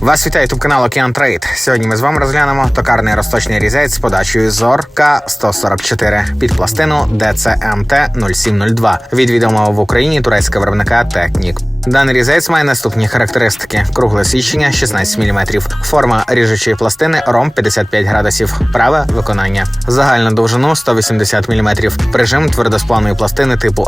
Вас вітає ютуб канал Океан Трейд. Сьогодні ми з вами розглянемо токарний розточний різець з подачею Зорка К144 під пластину ДЦМТ 0702 від відомого в Україні турецького виробника Технік. Даний різець має наступні характеристики: кругле січення 16 мм, форма ріжучої пластини ром 55 градусів, праве виконання, загальна довжину 180 мм, прижим твердосплавної пластини типу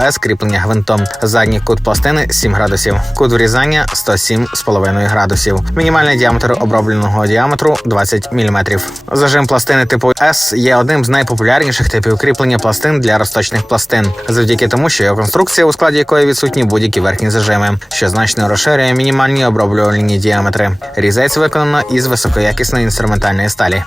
С кріплення гвинтом, задній кут пластини 7 градусів, кут врізання 107,5 градусів, мінімальний діаметр обробленого діаметру 20 мм. Зажим пластини типу С є одним з найпопулярніших типів кріплення пластин для розточних пластин, завдяки тому, що його конструкція, у складі якої відсутні будь-які верхні зажими, що значно розширює мінімальні оброблювальні діаметри. Різець виконано із високоякісної інструментальної сталі,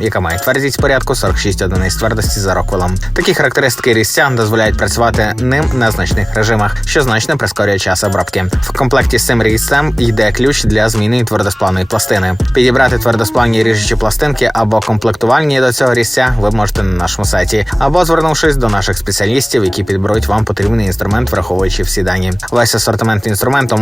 яка має твердість порядку 46 одиниць твердості за роквелом. Такі характеристики різця дозволяють працювати ним на значних режимах, що значно прискорює час обробки. В комплекті з цим різцем йде ключ для зміни твердосплавної пластини. Підібрати твердосплавні ріжучі пластинки або комплектувальні до цього різця ви можете на нашому сайті, або звернувшись до наших спеціалістів, які підберуть вам потрібний інструмент, враховуючи всі дані. Весь асортимент інструменту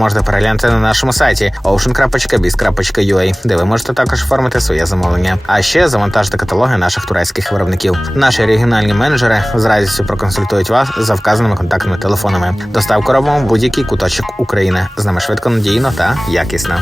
можете переглянути на нашому сайті ocean.biz.ua, де ви можете також оформити своє замовлення. А ще завантажити каталоги наших турецьких виробників. Наші регіональні менеджери з радістю проконсультують вас за вказаними контактними телефонами. Доставку робимо в будь-який куточок України. З нами швидко, надійно та якісно.